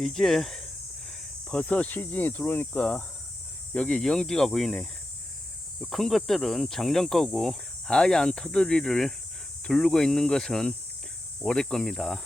이제 버섯 시즌이 들어오니까 여기 연기가 보이네. 큰 것들은 작년 거고 하얀 터들이를 두르고 있는 것은 올해 겁니다.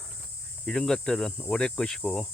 이런 것들은 올해 것이고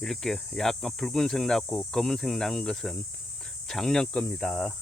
이렇게 약간 붉은색 나고 검은색 나는 것은 작년 겁니다.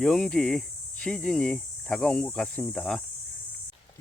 영지 시즌이 다가온 것 같습니다.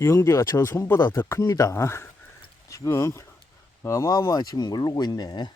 영지가 저 손보다 더 큽니다. 지금 어마어마 지금 오르고 있네.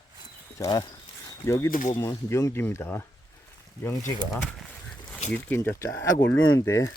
자, 여기도 보면 영지입니다. 영지가 이렇게 이제 쫙 오르는데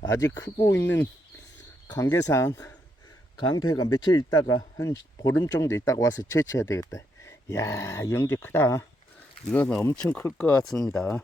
아직 크고 있는 관계상 강패가 며칠 있다가 한 보름 정도 있다가 와서 채취해야 되겠다. 이야, 영지 크다. 이거는 엄청 클 것 같습니다.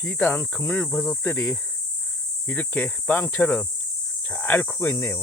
비단 그물버섯들이 이렇게 빵처럼 잘 크고 있네요.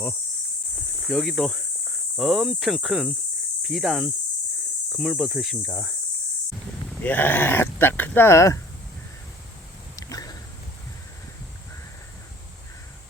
여기도 엄청 큰 비단 그물버섯입니다. 이야, 딱 크다.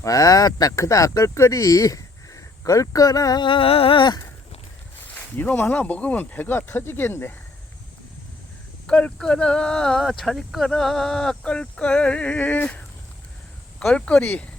와, 딱 크다. 껄끄리. 껄끄라. 이놈 하나 먹으면 배가 터지겠네. 껄끄라. 잘 있거라. 껄껄. 껄끄리.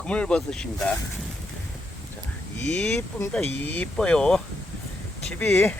그물버섯입니다. 자, 이쁩니다. 이뻐요. 집이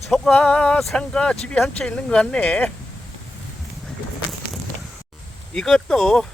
소가 상가 집이 한 채 있는 것 같네. 이것도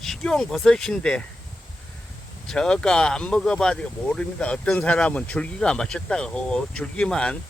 식용 버섯인데 저가 안 먹어봐도 모릅니다. 어떤 사람은 줄기가 맛있다고 줄기만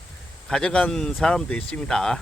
가져간 사람도 있습니다.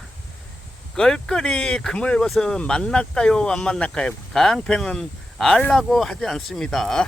껄끄리 그물버섯 만날까요? 안 만날까요? 강패는 알라고 하지 않습니다.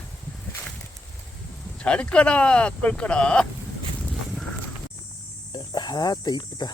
잘 있거라 껄끄라 아따 이쁘다.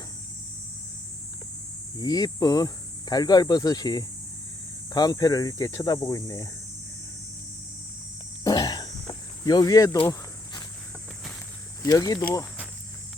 이쁜 달걀버섯이 강패를 이렇게 쳐다보고 있네. 요 위에도 여기도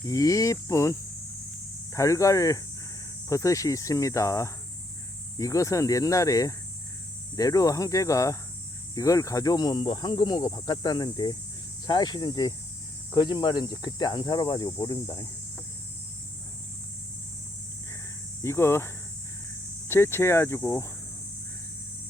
이쁜 달걀 버섯이 있습니다. 이것은 옛날에 네로 황제가 이걸 가져오면 뭐 황금호가 바꿨다는데 사실인지 거짓말인지 그때 안 살아가지고 모릅니다 이거 채취해가지고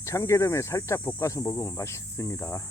참기름에 살짝 볶아서 먹으면 맛있습니다.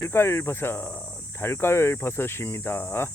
달걀버섯, 달걀버섯입니다.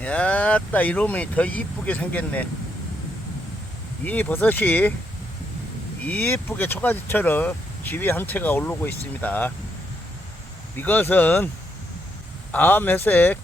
야따 이놈이 더 이쁘게 생겼네. 이 버섯이 이쁘게 초가지처럼 집이 한 채가 오르고 있습니다. 이것은 암회색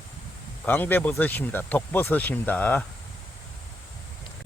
광대버섯입니다. 독버섯입니다.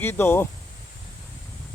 여기도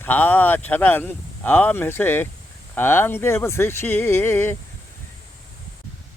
다 자란 암회색 강대버섯이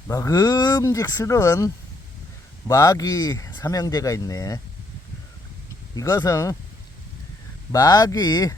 먹음직스러운 마기 삼형제가 있네. 이것은 마기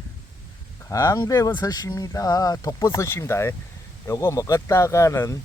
강대버섯입니다. 독버섯입니다. 요거 먹었다가는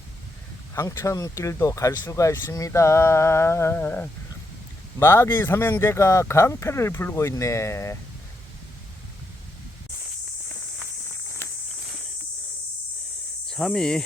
황천길도 갈 수가 있습니다. 마기 삼형제가 강패를 불고 있네. 삼이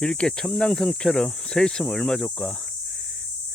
이렇게 첨낭성처럼 서 있으면 얼마 좋까.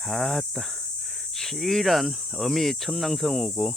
아따, 실한 어미 첨낭성어고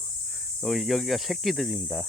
여기- 여기가 새끼들입니다.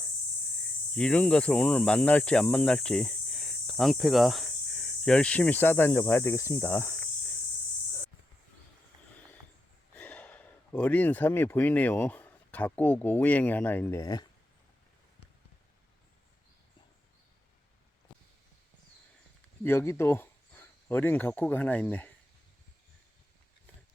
이런 것을 오늘 만날지 안 만날지 강패가 열심히 싸다녀 봐야 되겠습니다. 어린 삼이 보이네요. 갖고 오고 오행이 하나 있네. 여기도 어린 갖고가 하나 있네.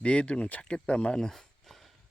네들은 찾겠다마는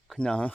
그냥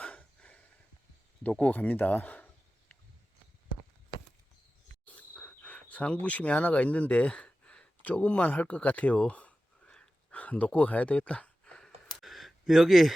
놓고 갑니다. 상부심이 하나가 있는데 조금만 할 것 같아요. 놓고 가야 되겠다. 여기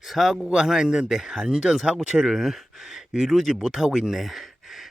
사고가 하나 있는데 안전 사고체를 이루지 못하고 있네.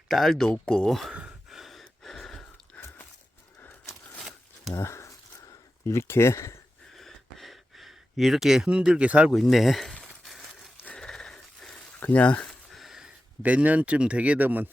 딸도 없고. 자, 이렇게 이렇게 힘들게 살고 있네. 그냥 내년쯤 되게 되면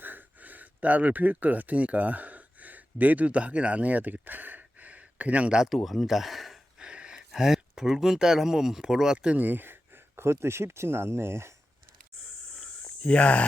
딸을 필 것 같으니까 내두도 하긴 안 해야 되겠다. 그냥 놔두고 갑니다. 아이, 붉은 딸 한번 보러 왔더니 그것도 쉽지는 않네. 이야,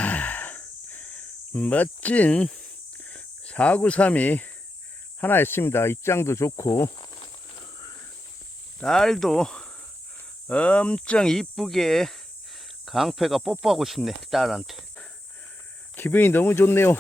멋진 493이 하나 있습니다. 입장도 좋고, 딸도 엄청 이쁘게 강패가 뽀뽀하고 싶네, 딸한테. 기분이 너무 좋네요.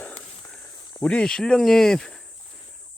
우리 신령님,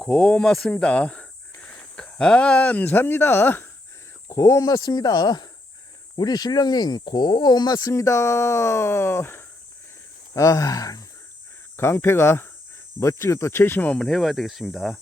고맙습니다. 감사합니다. 고맙습니다. 우리 신령님, 고맙습니다. 아, 강패가 멋지게 또 채심 한번 해봐야 되겠습니다.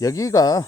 여기가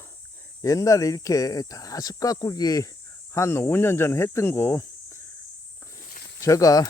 옛날에 이렇게 다 숲가꾸기 한 5년 전에 했던 거, 제가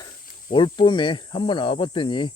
올 봄에 한번 와봤더니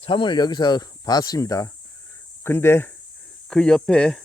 참을 여기서 봤습니다. 근데 그 옆에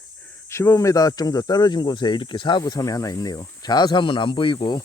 15m 정도 떨어진 곳에 이렇게 사구삼이 하나 있네요. 자삼은 안 보이고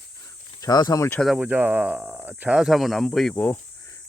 자삼을 찾아보자. 자삼은 안 보이고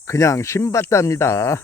그냥 신봤답니다.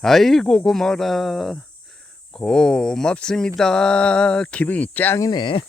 아이고 고마워라. 고맙습니다. 기분이 짱이네.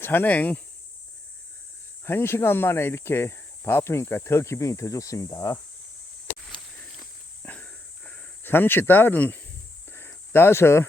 산행 한 시간 만에 이렇게 바쁘니까 더 기분이 더 좋습니다. 삼시 딸은 따서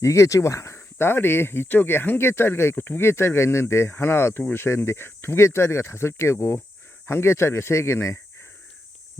이게 지금 딸이 이쪽에 한 개짜리가 있고 두 개짜리가 있는데 하나 둘셋 인데 두 개짜리가 다섯 개고 한 개짜리가 세 개네.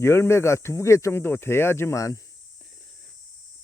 열매가 두 개 정도 돼야지만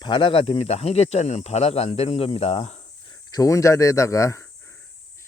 발화가 됩니다. 한 개짜리는 발화가 안 되는 겁니다. 좋은 자리에다가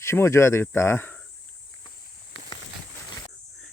심어줘야 되겠다.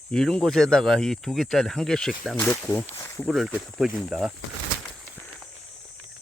이런 곳에다가 이 두 개짜리 한 개씩 딱 넣고 흙으로 이렇게 덮어줍니다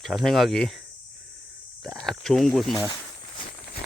자생하기 딱 좋은 곳만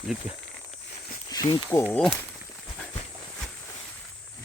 이렇게 심고.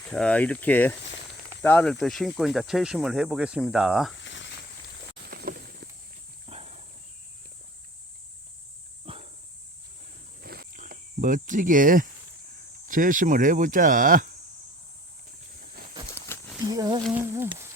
자 이렇게 딸을 또 심고 이제 채심을 해 보겠습니다. 멋지게 채심을 해보자. 이야.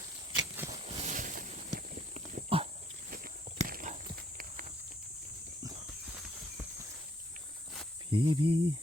비비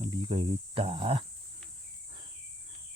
미가 여기 있다.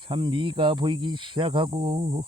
산미가 보이기 시작하고.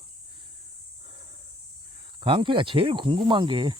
강패가 제일 궁금한 게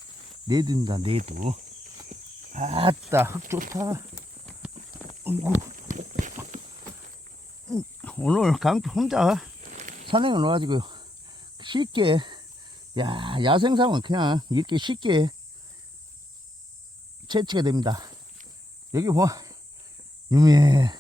내든다 내도. 아따 흙 좋다. 어이구 음, 오늘 강패 혼자 산행을 와가지고 쉽게 야 야생삼은 그냥 이렇게 쉽게 채취가 됩니다 여기 뭐 유미해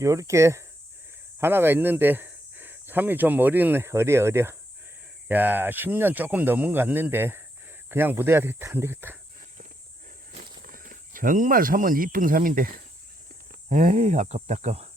요렇게 하나가 있는데 삼이 좀 어리네 어려 어려. 야 10년 조금 넘은 것 같는데 그냥 묻어야 되겠다 안 되겠다. 정말 삼은 이쁜 삼인데. 에이 아깝다 아까워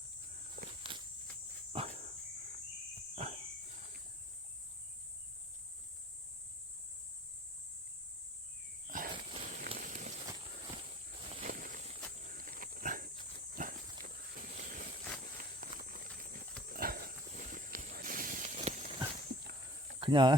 그냥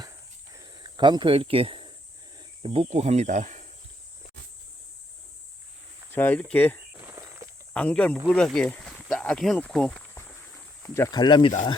강표 이렇게 묶고 갑니다. 자, 이렇게 안결 무그하게 딱 해놓고 이제 갈랍니다.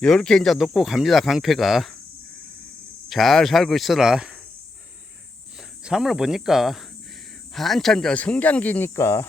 이렇게 이제 놓고 갑니다. 강패가 잘 살고 있어라. 3을 보니까 한참 저 성장기니까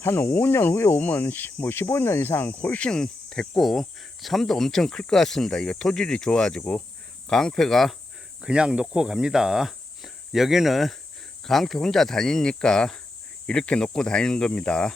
한 5년 후에 오면 뭐 15년 이상 훨씬 됐고 삶도 엄청 클 것 같습니다. 이거 토질이 좋아가지고 강패가 그냥 놓고 갑니다. 여기는 강패 혼자 다니니까 이렇게 놓고 다니는 겁니다.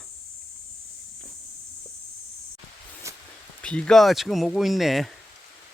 비가 지금 오고 있네.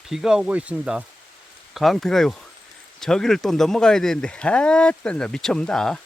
비가 오고 있습니다. 강패가요. 저기를 또 넘어가야 되는데 했다. 미쳤다.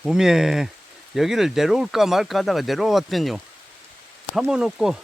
몸에 여기를 내려올까 말까 하다가 내려왔더니요. 없고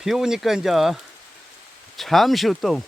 비 오니까 이제 잠시 후또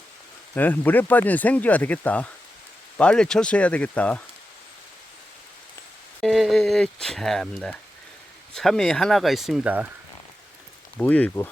예, 물에 빠진 생쥐가 되겠다. 빨리 철수해야 되겠다. 에 참나. 삼이 하나가 있습니다. 뭐요 이거?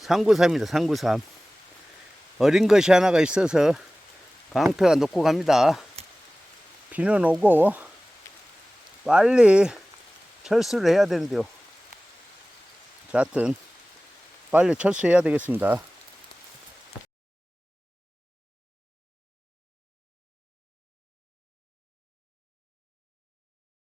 상구삼입니다 상구삼 어린 것이 하나가 있어서 강패가 놓고 갑니다. 비는 오고 빨리 철수를 해야 되는데요. 자, 하여튼 빨리 철수해야 되겠습니다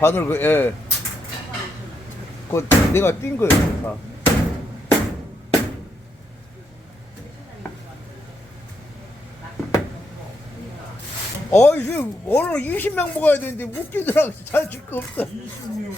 바늘 그, 예. 그, 내가 띈 거예요, 다. 어이, 오늘 20명 먹어야 되는데 웃기더라고. 잘줄 거 없어. 20명,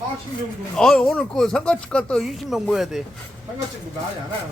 40명 정도 어, 오늘 그 상가집 갔다 20명 먹어야 돼. 상가집 많이 안 와요.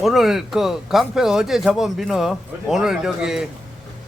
오늘 그 강패가 어제 잡은 민어 오늘. 저기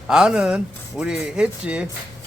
아는 우리 했지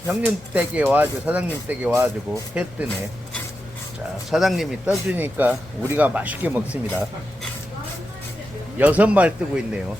형님 댁에 와가지고 사장님 댁에 와가지고 했더네 자 사장님이 떠주니까 우리가 맛있게 먹습니다. 여섯 마리 뜨고 있네요.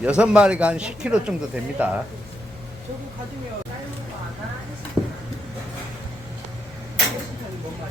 여섯 마리가 한 10kg 정도 됩니다.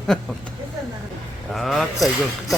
아따 이건 크다.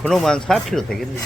그놈 한 4kg 되겠네.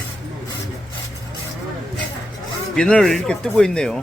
비늘을 이렇게 뜨고 있네요.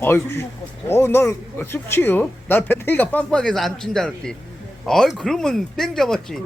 어이구, 어, 넌 숙취요? 난 배터리가 빵빵해서 안 친 줄 알았지. 어이, 그러면 땡 잡았지.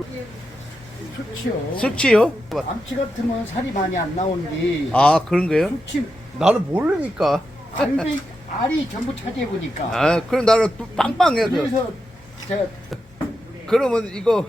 좋지요. 숙취요? 암치 같으면 살이 많이 안 나오는데 아, 그런 거요? 좋지. 나는 모르니까. 알이 알이 전부 차지해 보니까. 아, 그럼 나는 또 빵빵해서. 그래서 제가 그러면 이거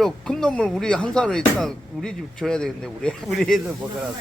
저큰 놈을 우리 한 살을 있다 우리 집 줘야 되겠네 우리. 우리 애들 먹어라서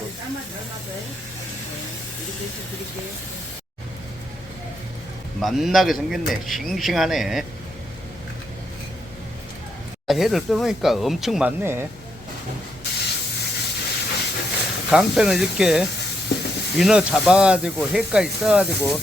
만나게 생겼네. 싱싱하네. 해를 뜨니까 엄청 많네. 강패는 이렇게 민어 잡아가지고 해까지 써가지고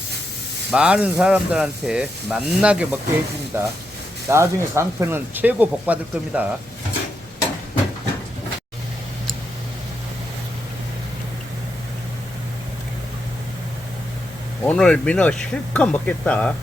많은 사람들한테 만나게 먹게 해줍니다. 나중에 강패는 최고 복 받을 겁니다. 오늘 민어 실컷 먹겠다.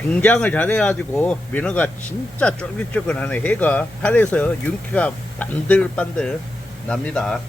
빙장을 잘해가지고 민어가 진짜 쫄깃쫄깃하네. 해가 팔에서 윤기가 반들반들 납니다.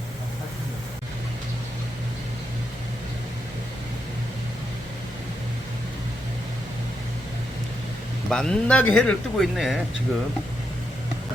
만나게 해를 뜨고 있네 지금.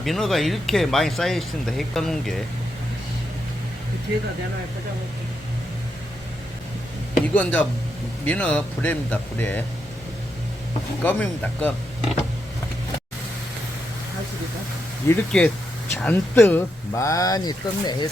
민어가 이렇게 많이 쌓여 있습니다 해 까놓은 게 뒤에다 내놔야 가져올게. 이건 이제 민어 불에입니다 불에 껌입니다 껌. 이렇게 잔뜩 많이 떴네 해를.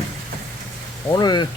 오늘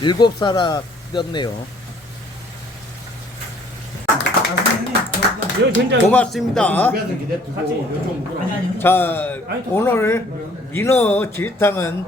일곱 사라 떴네요 고맙습니다. 자 오늘 민어 질탕은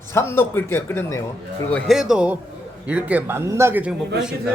삼록 끓게 끓였네요. 그리고 해도 이렇게 만나게 지금 먹고 있습니다.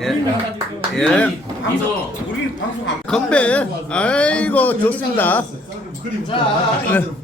예. 예. 우리 방송 안 건배. 아이고 좋습니다.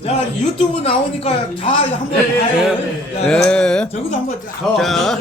야, 유튜브 나오니까 다 한번 봐요. 예. 저기도 한번 자. 자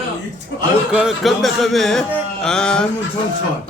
거- 건배 건배 아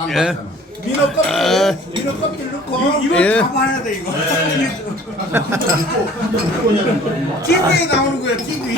예. 민어 껍질, 아. 민어 껍질 넣고 이거 예. 다 봐야 돼 이거. TV에 나오는 거야 TV.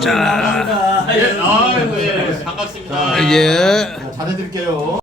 자 아이고 예 반갑습니다. 예. 잘해드릴게요.